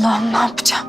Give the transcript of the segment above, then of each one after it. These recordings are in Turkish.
Allah'ım ne yapacağım?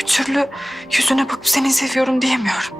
Bir türlü yüzüne bakıp seni seviyorum diyemiyorum.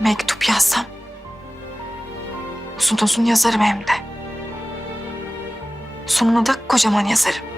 Mektup yazsam. Uzun uzun yazarım hem de. Sonuna da kocaman yazarım.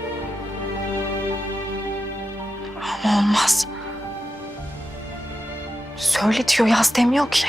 Olmaz. Söyle diyor yaz demiyor ki.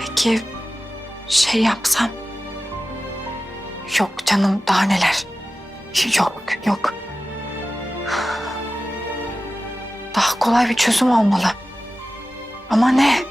Peki şey yapsam? Yok canım daha neler. Yok yok. Daha kolay bir çözüm olmalı. Ama ne?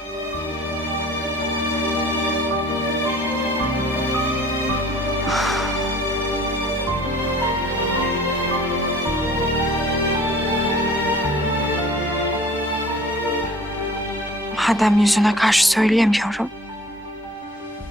Madem yüzüne karşı söyleyemiyorum.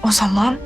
O zaman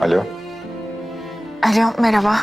Alo. Alo merhaba.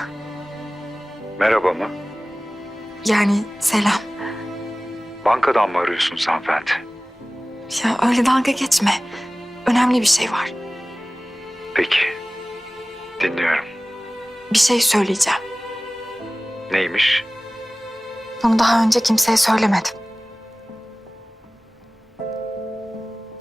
Merhaba mı? Yani selam. Bankadan mı arıyorsunuz hanımefendi? Ya öyle dalga geçme. Önemli bir şey var. Peki. Dinliyorum. Bir şey söyleyeceğim. Neymiş? Bunu daha önce kimseye söylemedim.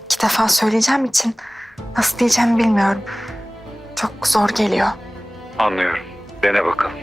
İki defa söyleyeceğim için nasıl diyeceğimi bilmiyorum. Çok zor geliyor. Anlıyorum. Dene bakalım.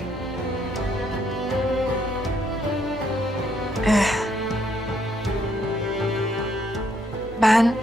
Ben...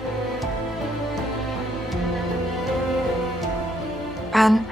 Ben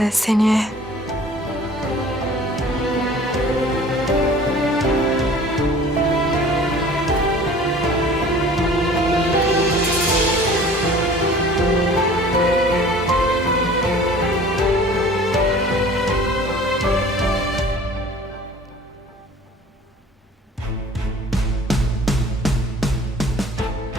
e, seni...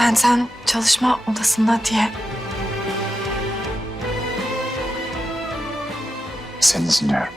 Ben sen çalışma odasında diye... Seni dinliyorum.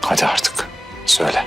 Hadi artık. Söyle.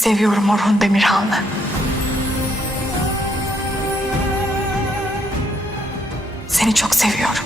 Seviyorum Orhun Demirhanlı. Seni çok seviyorum.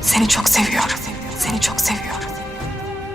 Seni çok seviyorum. Seni çok seviyorum.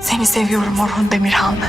Seni seviyorum Orhun Demirhanlı.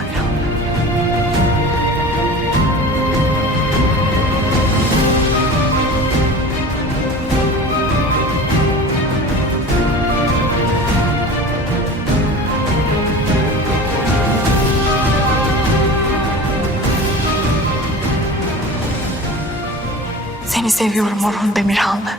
Seni seviyorum Orhun Demirhanlı.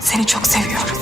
Seni çok seviyorum.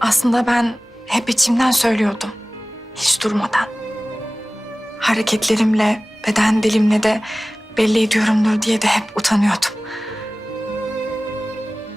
Aslında ben hep içimden söylüyordum. Hiç durmadan. Hareketlerimle, beden dilimle de belli ediyorumdur diye de hep utanıyordum.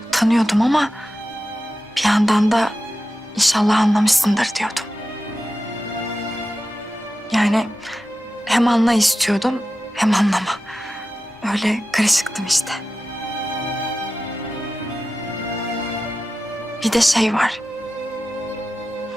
Utanıyordum ama bir yandan da inşallah anlamışsındır diyordum. Yani hem anla istiyordum hem anlama. Öyle karışıktım işte. Bir de şey var.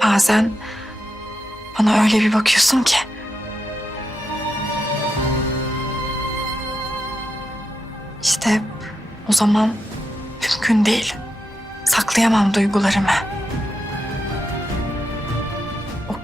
Bazen bana öyle bir bakıyorsun ki. İşte o zaman mümkün değil. Saklayamam duygularımı.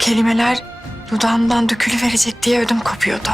Kelimeler dudağımdan dökülüverecek diye ödüm kopuyordu.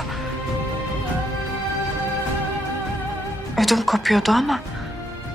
Ödüm kopuyordu ama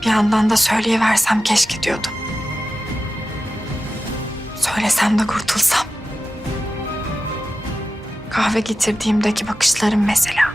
bir yandan da söyleyiversem keşke diyordum. Söylesem de kurtulsam. Kahve getirdiğimdeki bakışlarım mesela.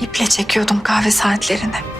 İple çekiyordum kahve saatlerini.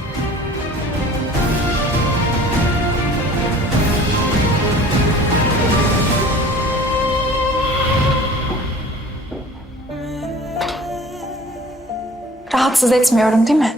Rahatsız etmiyorum değil mi?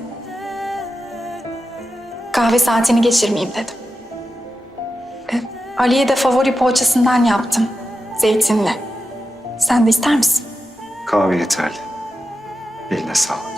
Kahve saatini geçirmeyeyim dedim. E, Ali'ye de favori poğaçasından yaptım. Zeytinli. Sen de ister misin? Kahve yeterli. Eline sağlık.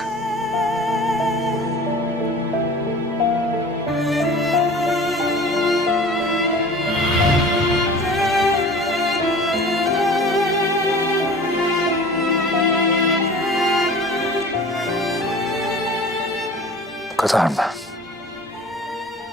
Kadar mı?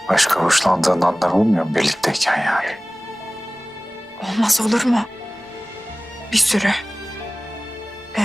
Başka hoşlandığın anlar olmuyor mu birlikteyken yani? Olmaz olur mu? Bir sürü. E,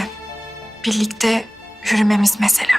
birlikte yürümemiz mesela.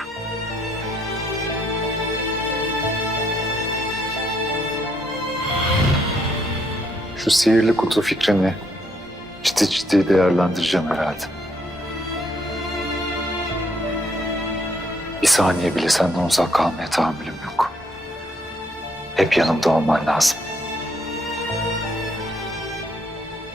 Şu sihirli kutu fikrini ciddi ciddi değerlendireceğim herhalde. Bir saniye bile senden uzak kalmaya tahammülüm yok. Hep yanımda olman lazım.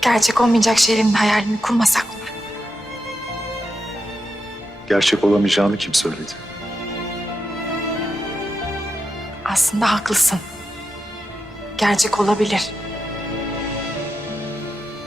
Gerçek olmayacak şeylerin hayalini kurmasak mı? Gerçek olamayacağını kim söyledi? Aslında haklısın. Gerçek olabilir.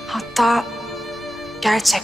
Hatta gerçek.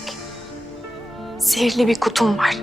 Sihirli bir kutum var.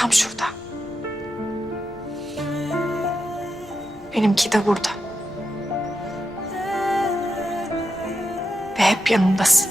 Tam şurada. Benimki de burada. Ve hep yanımdasın.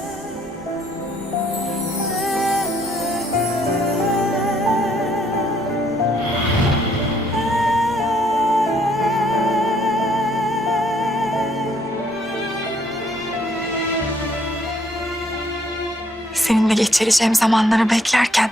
Seninle geçireceğim zamanları beklerken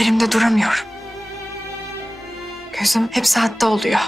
yerimde duramıyorum. Gözüm hep saatte oluyor.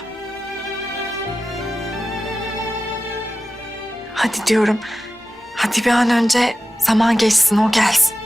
Hadi diyorum. Hadi bir an önce zaman geçsin, o gelsin.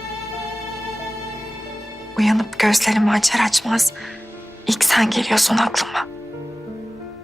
Uyanıp gözlerimi açar açmaz ilk sen geliyorsun aklıma.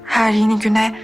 Her yeni güne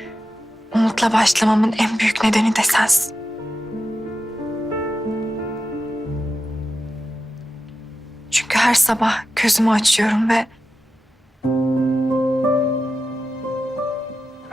umutla başlamamın en büyük nedeni de sensin. Her sabah gözümü açıyorum ve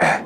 Ve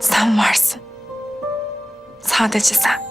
sen varsın. Sadece sen.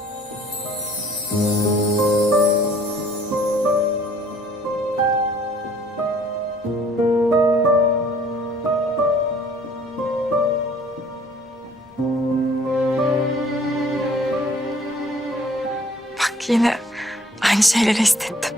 aynı şeyleri hissettim.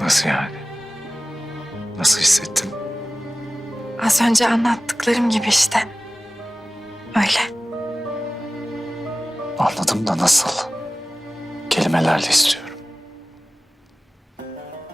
nasıl yani? Nasıl hissettin? Az önce anlattıklarım gibi işte. Öyle. Anladım da nasıl? Kelimelerle istiyorum.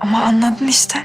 Ama anladın işte.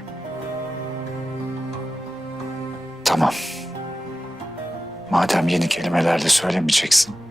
Tamam. Madem yeni kelimelerle söylemeyeceksin.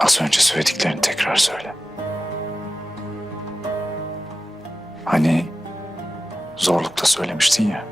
Az önce söylediklerini tekrar söyle. Hani zorlukta söylemiştin ya.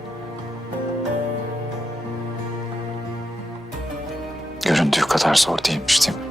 Göründüğü kadar zor değilmiş değil mi?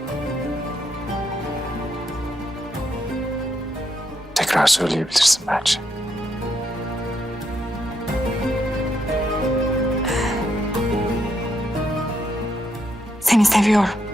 Tekrar söyleyebilirsin bence. Seni seviyorum.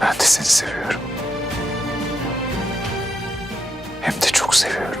De seni seviyorum. Hem de çok seviyorum.